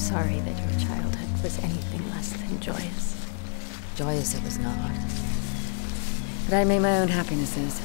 sorry that your childhood was anything less than joyous. Joyous it was not. But I made my own happinesses.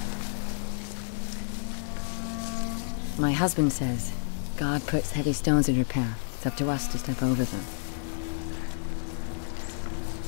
My husband says God puts heavy stones in your path. It's up to us to step over them.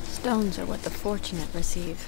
Stones are what the fortunate receive.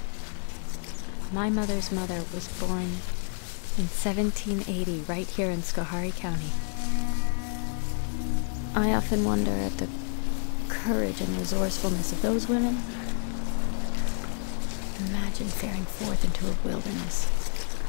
My mother's mother was born in 1780 right here in Schoharie County. I often wonder at the courage and resourcefulness of those women. Imagine faring forth into a wilderness,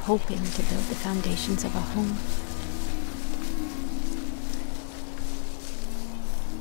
hoping to build the foundations of a home.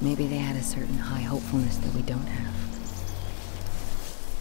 Maybe they had a certain high hopefulness that we don't have.